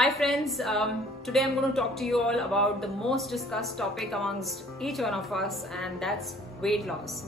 Hi friends, um, today I'm going to talk to you all about the most discussed topic amongst each one of us and that's weight loss.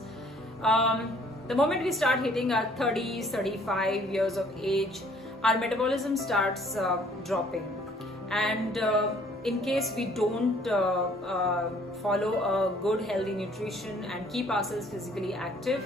Um, the moment we start hitting our 30s, 35 years of age, our metabolism starts uh, dropping and uh, in case we don't uh, uh follow a good healthy nutrition and keep ourselves physically active,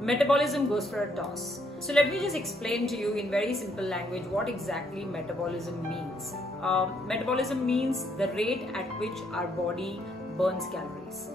metabolism goes for a toss. So let me just explain to you in very simple language what exactly metabolism means. Um, metabolism means the rate at which our body burns calories.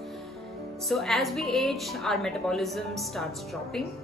So as we age, our metabolism starts dropping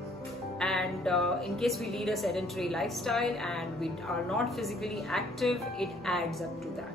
and uh, in case we lead a sedentary lifestyle and we are not physically active, it adds up to that.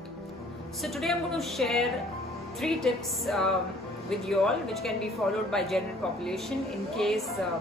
So today I'm going to share three tips um, with you all which can be followed by general population in case uh,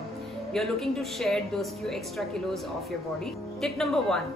you're looking to shed those few extra kilos off your body. Tip number one,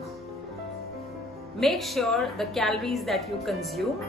make sure the calories that you consume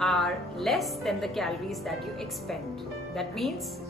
are less than the calories that you expend. That means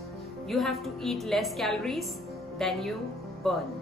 you have to eat less calories than you burn.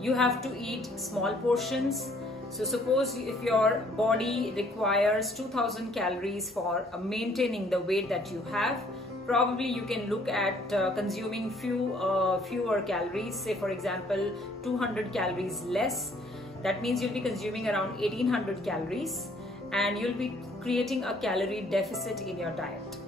You have to eat small portions. So suppose if your body requires 2000 calories for maintaining the weight that you have, probably you can look at uh, consuming few uh, fewer calories say for example 200 calories less. That means you'll be consuming around 1800 calories and you'll be creating a calorie deficit in your diet.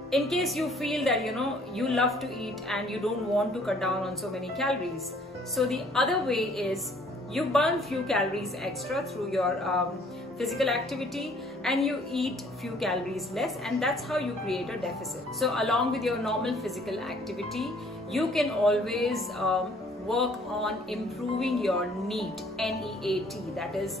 In case you feel that you know you love to eat and you don't want to cut down on so many calories. So the other way is you burn few calories extra through your um, physical activity and you eat few calories less and that's how you create a deficit so along with your normal physical activity you can always um, work on improving your NEAT, N-E-A-T, that is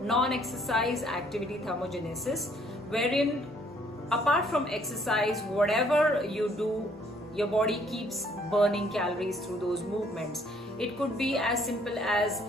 non-exercise activity thermogenesis, wherein apart from exercise, whatever you do, your body keeps burning calories through those movements. It could be as simple as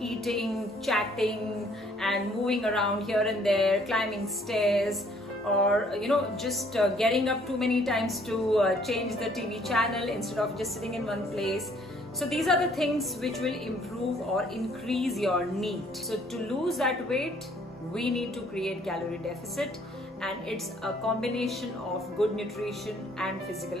eating, chatting, and moving around here and there, climbing stairs, or you know, just uh, getting up too many times to uh, change the TV channel instead of just sitting in one place. So these are the things which will improve or increase your NEAT. So to lose that weight, we need to create calorie deficit and it's a combination of good nutrition and physical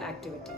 activity.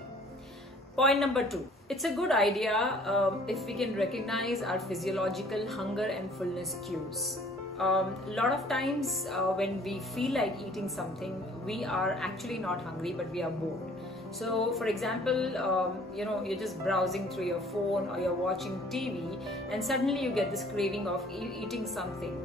Point number two, it's a good idea um, if we can recognize our physiological hunger and fullness cues. Um, a lot of times uh, when we feel like eating something, we are actually not hungry, but we are bored. So, for example, um, you know, you're just browsing through your phone or you're watching TV, and suddenly you get this craving of e eating something.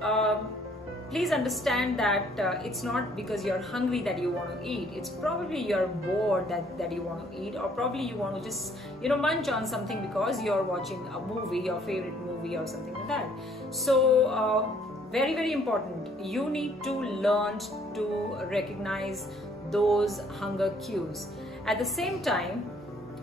Um, please understand that uh, it's not because you're hungry that you want to eat. It's probably you're bored that, that you want to eat or probably you want to just you know munch on something because you're watching a movie your favorite movie or something like that. So uh, very very important. You need to learn to recognize those hunger cues. At the same time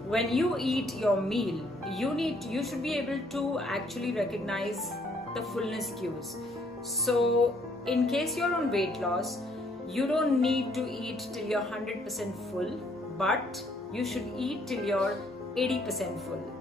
when you eat your meal you need you should be able to actually recognize the fullness cues. So in case you're on weight loss, you don't need to eat till you're 100% full, but you should eat till you're 80% full.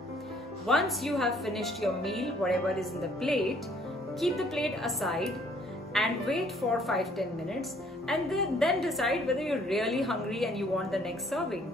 Once you have finished your meal, whatever is in the plate, keep the plate aside and wait for 5-10 minutes and then, then decide whether you're really hungry and you want the next serving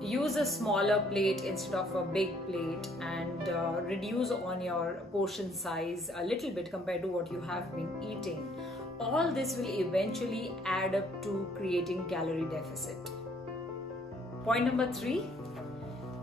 use a smaller plate instead of a big plate and uh, reduce on your portion size a little bit compared to what you have been eating. All this will eventually add up to creating calorie deficit. Point number 3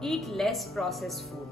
eat less processed food.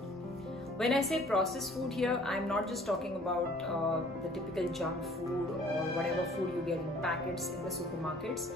When I say processed food here, I'm not just talking about uh, the typical junk food or whatever food you get in packets in the supermarkets.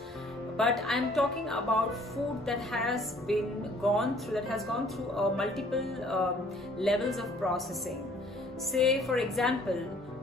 But I'm talking about food that has been gone through that has gone through uh, multiple um, levels of processing. Say for example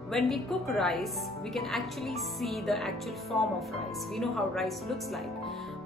when we cook rice we can actually see the actual form of rice. We know how rice looks like.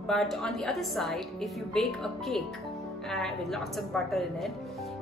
But on the other side if you bake a cake uh, with lots of butter in it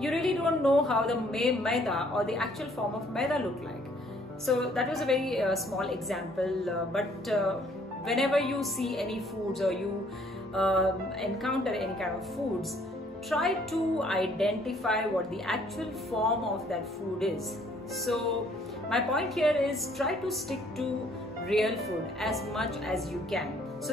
you really don't know how the maida or the actual form of maida look like so that was a very uh, small example uh, but uh, whenever you see any foods or you um, encounter any kind of foods, try to identify what the actual form of that food is. So my point here is try to stick to real food as much as you can so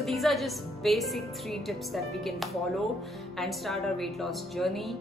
these are just basic three tips that we can follow and start our weight loss journey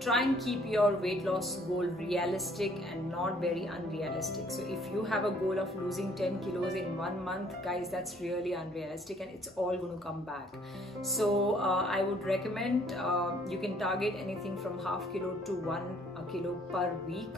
try and keep your weight loss goal realistic and not very unrealistic. So if you have a goal of losing 10 kilos in one month guys that's really unrealistic and it's all going to come back. So uh, i would recommend uh, you can target anything from half kilo to one kilo per week.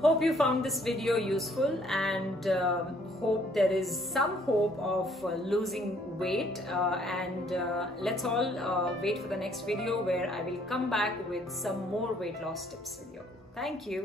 Hope you found this video useful and uh, hope there is some hope of uh, losing weight uh, and uh, let's all uh, wait for the next video where I will come back with some more weight loss tips video. Thank you.